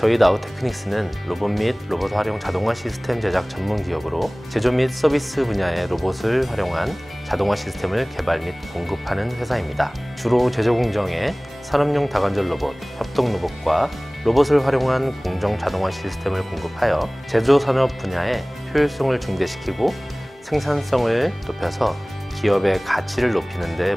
저희 나우 테크닉스는 로봇 및 로봇 활용 자동화 시스템 제작 전문 기업으로 제조 및 서비스 분야의 로봇을 활용한 자동화 시스템을 개발 및 공급하는 회사입니다. 주로 제조 공정에 산업용 다관절 로봇, 협동 로봇과 로봇을 활용한 공정 자동화 시스템을 공급하여 제조 산업 분야의 효율성을 증대시키고 생산성을 높여서 기업의 가치를 높이는 데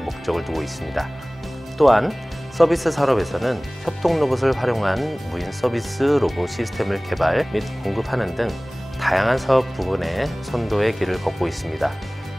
목적을 두고 있습니다. 또한 서비스 산업에서는 협동 로봇을 활용한 무인 서비스 로봇 시스템을 개발 및 공급하는 등 다양한 사업 부분에 선도의 길을 걷고 있습니다.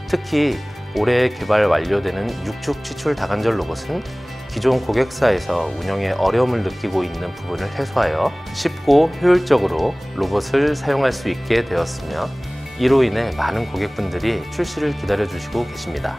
특히 올해 개발 완료되는 육축 지출 다관절 로봇은 기존 고객사에서 운영에 어려움을 느끼고 있는 부분을 해소하여 쉽고 효율적으로 로봇을 사용할 수 있게 되었으며 이로 인해 많은 고객분들이 출시를 기다려 주시고 계십니다.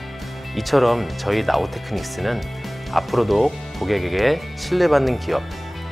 이처럼 저희 나우테크닉스는 앞으로도 고객에게 신뢰받는 기업,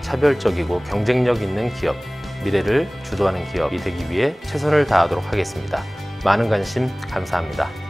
차별적이고 경쟁력 있는 기업, 미래를 주도하는 기업이 되기 위해 최선을 다하도록 하겠습니다. 많은 관심 감사합니다.